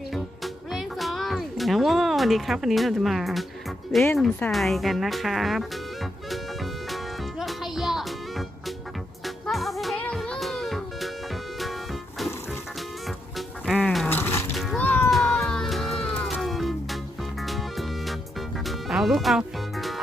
เล่นซอยแล้วว้าวสวัสดีครับวันนี้เราจะมาเล่นทรายกันนะครับรถขยะถ้าเอาไปให้เราเลยอ่าว้าวเอาลูกเอา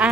อ่า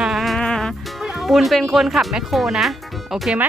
ปุณเป็นคนขับแมคโครนะโอเคไหม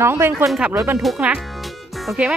น้องเป็นคนขับรถบรรทุกนะ โอเคไหม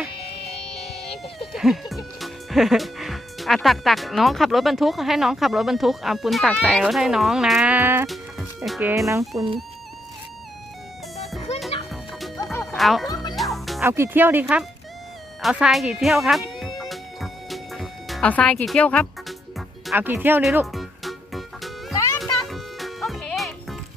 อะตักตักน้องขับรถบรรทุกให้น้องขับรถบรรทุกอะปุณตักใส่รถให้น้องนะโอเคน้องปุ้นเอาเอากี่เที่ยวดีครับ เอาทรายกี่เที่ยวครับ เอาทรายกี่เที่ยวครับ เอากี่เที่ยวดีลูก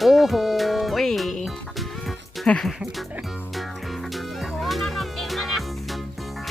โอ้โห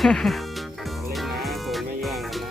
เล่นนะคนไม่แย่งกันนะ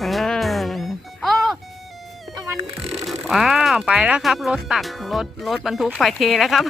เออโอ้น้ำมันว้าวไปแล้วครับ รถตักรถรถบรรทุกไฟเทแล้วครับ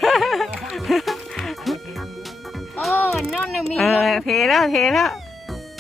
โอ้นอนมีเออเทแล้วเทแล้ว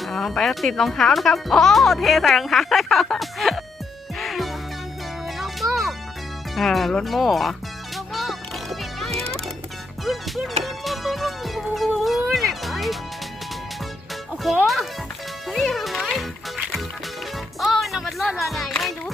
เอาไปแล้วติดรองเท้านะครับ โอ้เทใส่รองเท้าแล้วครับ คือน้องโม่เออรถโม่เหรอ โอ้โหเฮ้ยทำไมโอ้น้ำมันรถอะไรไม่รู้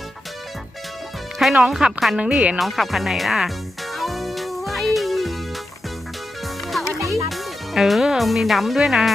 ให้น้องขับคันหนึ่งดิ น้องขับคันไหนล่ะ เอาไว้ขับอันนี้เออ มีดำด้วยนะ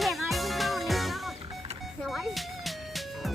เห็นไหมที่นอกนี่นอกเห็น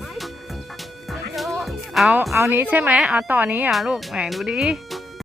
ไหมเอา เอานี้ใช่ไหมเอาต่อนี้เหรอะลูก ไหนดูดิ